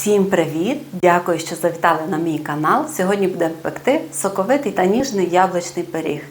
Всім привіт! Дякую, що завітали на мій канал. Сьогодні будемо пекти соковитий та ніжний яблучний пиріг.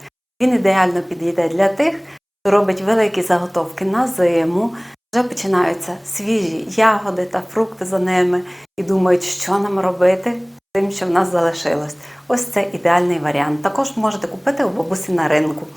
Він ідеально підійде для тих, хто робить великі заготовки на зиму. Вже починаються свіжі ягоди та фрукти за ними і думають, що нам робити з тим, що в нас залишилось. Ось це ідеальний варіант. Також можете купити у бабусі на ринку.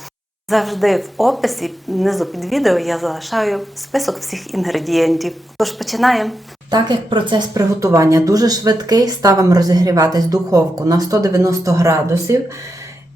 Завжди в описі внизу під відео я залишаю список всіх інгредієнтів. Тож починаємо. Так як процес приготування дуже швидкий, ставимо розігріватись духовку на 190 градусів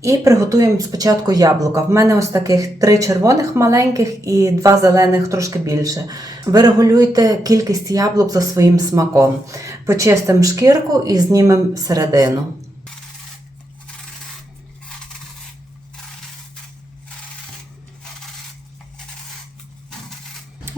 і приготуємо спочатку яблука. В мене ось таких три червоних маленьких і два зелених трошки більше. Ви регулюєте кількість яблук за своїм смаком. Почистимо шкірку і знімемо середину.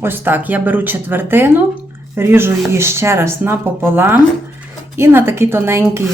Ось так. Я беру четвертину, ріжу її ще раз напополам і на такі тоненькі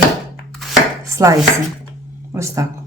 слайси. Ось так.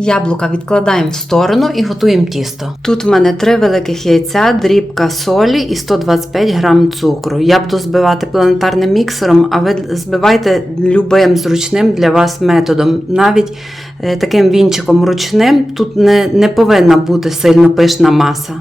Яблука відкладаємо в сторону і готуємо тісто. Тут в мене три великих яйця, дрібка солі і 125 грам цукру. Я буду збивати планетарним міксером, а ви збивайте любим зручним для вас методом. Навіть е, таким вінчиком ручним тут не, не повинна бути сильно пишна маса.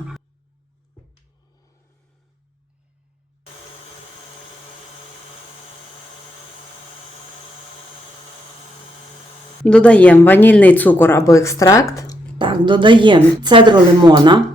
Додаємо ванільний цукор або екстракт. Так, додаємо цедру лимона.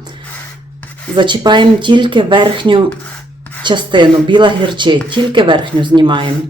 Зачіпаємо тільки верхню частину, біла гірчить, тільки верхню знімаємо.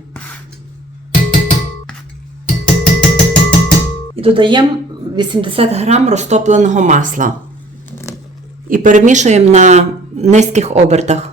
І додаємо 80 грам розтопленого масла. І перемішуємо на низьких обертах.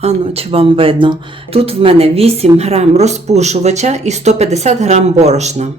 Ану, чи вам видно? Тут в мене 8 грам розпушувача і 150 грам борошна.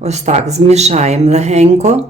Ось так, змішаємо легенько.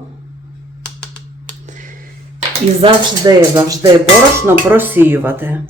І завжди, завжди борошно просіювати.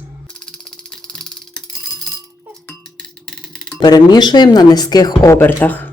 Перемішуємо на низьких обертах.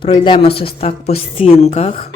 Пройдемося так по стінках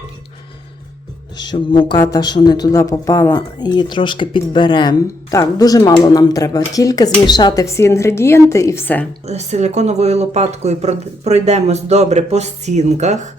щоб мука та, що не туди попала, її трошки підберемо. Так, дуже мало нам треба. Тільки змішати всі інгредієнти і все. Силиконовою лопаткою пройдемось добре по стінках,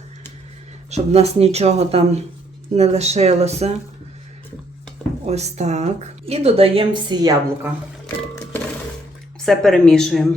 щоб в нас нічого там не лишилося. Ось так. І додаємо всі яблука. Все перемішуємо.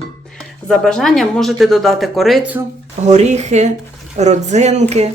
За бажанням можете додати корицю, горіхи, родзинки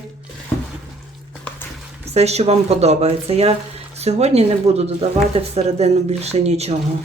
все, що вам подобається. Я сьогодні не буду додавати всередину більше нічого.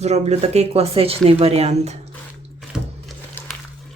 Зроблю такий класичний варіант.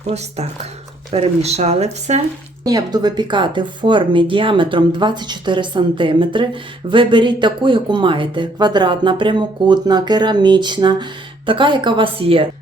Ось так. Перемішали все. Я буду випікати в формі діаметром 24 см. Виберіть таку, яку маєте: квадратна, прямокутна, керамічна, така, яка у вас є.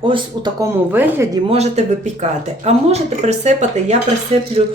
Ось у такому вигляді можете випікати. А можете присипати, я присиплю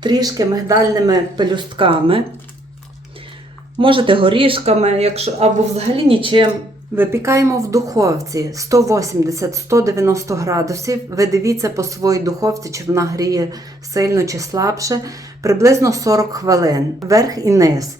трішки мигдальними пелюстками. Можете горішками, якщо, або взагалі нічим. Випікаємо в духовці 180-190 градусів. Ви дивіться по своїй духовці, чи вона гріє сильно чи слабше. Приблизно 40 хвилин, верх і низ.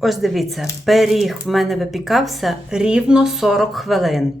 Ось дивіться, пиріг в мене випікався рівно 40 хвилин.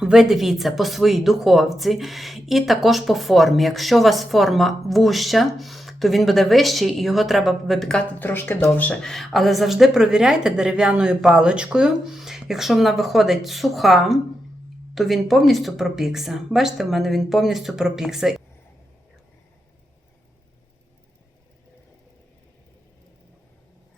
Ви дивіться по своїй духовці і також по формі. Якщо у вас форма вуща, то він буде вищий і його треба випікати трошки довше. Але завжди провіряйте дерев'яною паличкою. Якщо вона виходить суха, то він повністю пропікся. Бачите, в мене він повністю пропікся.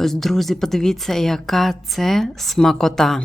Ось, друзі, подивіться, яка це смакота.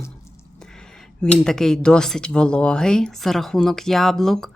Він такий досить вологий за рахунок яблук,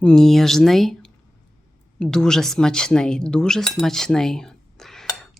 ніжний, дуже смачний, дуже смачний.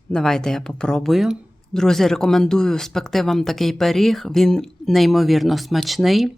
Давайте я попробую. Друзі, рекомендую спекти вам такий пиріг. Він неймовірно смачний,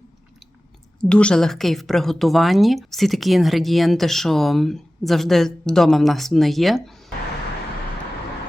дуже легкий в приготуванні. Всі такі інгредієнти, що завжди вдома в нас вони є.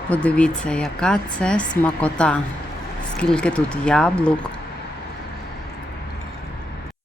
Подивіться, яка це смакота, скільки тут яблук.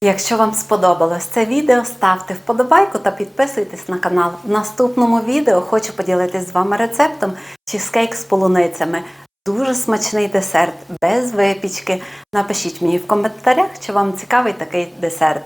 Якщо вам сподобалось це відео, ставте вподобайку та підписуйтесь на канал. В наступному відео хочу поділитись з вами рецептом чизкейк з полуницями. Дуже смачний десерт, без випічки. Напишіть мені в коментарях, чи вам цікавий такий десерт.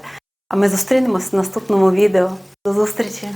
А ми зустрінемось в наступному відео. До зустрічі!